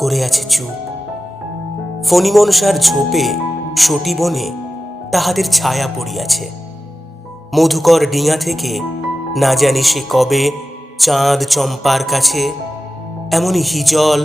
করে আছে চুপ। ফণিমনসার ঝোপে সটি বনে তাহাদের ছায়া পড়িয়াছে। মধুকর ডিঙা থেকে না জানি সে কবে চাঁদ চম্পার কাছে, এমনই হিজল,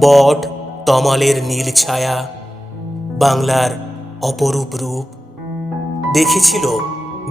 বট, তমালের নীল ছায়া বাংলার অপরূপ রূপ। দেখেছিল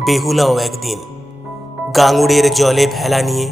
বেহুলাও একদিন গাঙুড়ের জলে ভেলা নিয়ে,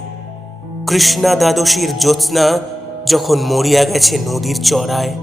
কৃষ্ণা দ্বাদশীর জ্যোৎস্না যখন মরিয়া গেছে নদীর চড়ায়,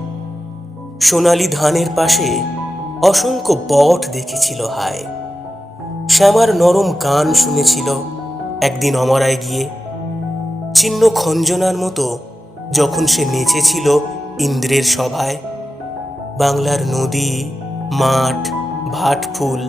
সোনালি ধানের পাশে অসংখ্য বট দেখেছিল হায়। শ্যামার নরম গান শুনেছিল একদিন অমরায় গিয়ে। চিহ্ন খঞ্জনার মতো যখন সে নেচেছিল ইন্দ্রের সভায়, বাংলার নদী, মাঠ ভাট ফুল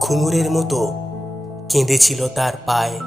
ঘুঙুরের মতো কেঁদেছিল তার পায়।